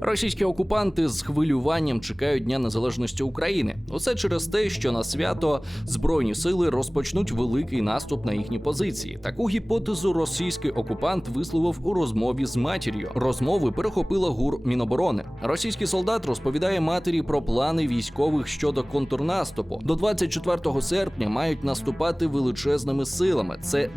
Російські окупанти з хвилюванням чекають Дня Незалежності України. Усе через те, що на свято збройні сили розпочнуть великий наступ на їхні позиції. Таку гіпотезу російський окупант висловив у розмові з матір'ю. Розмови перехопила гур Міноборони. Російський солдат розповідає матері про плани військових щодо контрнаступу. До 24 серпня мають наступати величезними силами. Це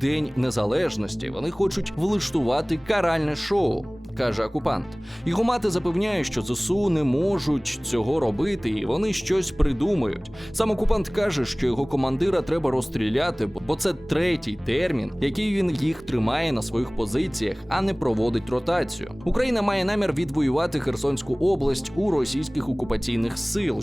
день незалежності. Вони хочуть влаштувати каральне шоу каже окупант. Його мати запевняє, що ЗСУ не можуть цього робити, і вони щось придумають. Сам окупант каже, що його командира треба розстріляти, бо це третій термін, який він їх тримає на своїх позиціях, а не проводить ротацію. Україна має намір відвоювати Херсонську область у російських окупаційних сил,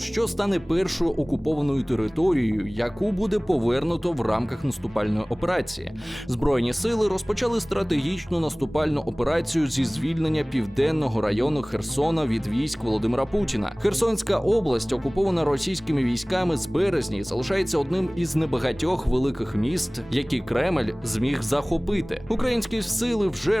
що стане першою окупованою територією, яку буде повернуто в рамках наступальної операції. Збройні сили розпочали стратегічну наступальну операцію зі звільнення південного району Херсона від військ Володимира Путіна. Херсонська область, окупована російськими військами з березня, залишається одним із небагатьох великих міст, які Кремль зміг захопити. Українські сили вже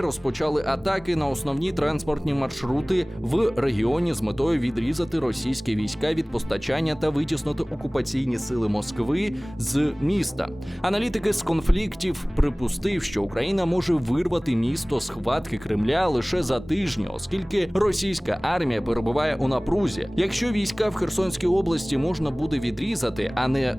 розпочали атаки на основні транспортні маршрути в регіоні з метою відрізати російські війська від постачання та витіснути окупаційні сили Москви з міста. Аналітики з конфліктів припустив, що Україна може вирвати місто з хватки Кремля лише за тижні, оскільки російська армія перебуває у напрузі. Якщо війська в Херсонській області можна буде відрізати, а не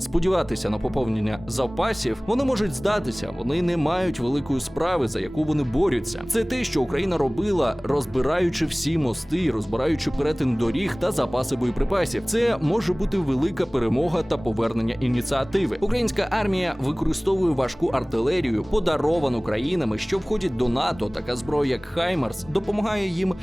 сподіватися на поповнення запасів, вони можуть здатися. Вони не мають великої справи, за яку вони борються. Це те, що Україна робила, розбираючи всі мости, розбираючи перетин доріг та запаси боєприпасів. Це може бути велика перемога та повернення ініціативи. Українська армія використовує важку артилерію, подаровану країнами, що входять до НАТО. Така зброя, як Хаймарс, допомагає їм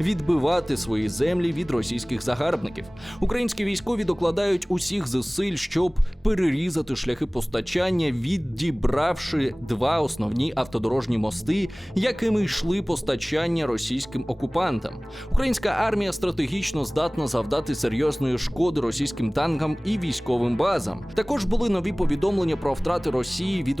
відбивати свої землі від російських загарбників. Українські військові докладають усіх зусиль, щоб перерізати шляхи постачання, відібравши два основні автодорожні мости, якими йшли постачання російським окупантам. Українська армія стратегічно здатна завдати серйозної шкоди російським танкам і військовим базам. Також були нові повідомлення про втрати Росії від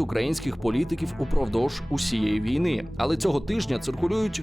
українських політиків упродовж усієї війни. Але цього тижня циркулюють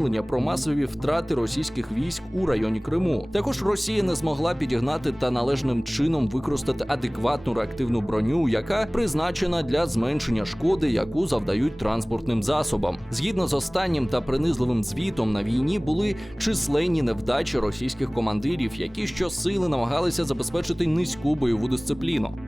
повідомлення про масові втрати російських військ у районі Криму. Також Росія не змогла підігнати та належним чином використати адекватну реактивну броню, яка призначена для зменшення шкоди, яку завдають транспортним засобам. Згідно з останнім та принизливим звітом на війні були численні невдачі російських командирів, які щосили намагалися забезпечити низьку бойову дисципліну.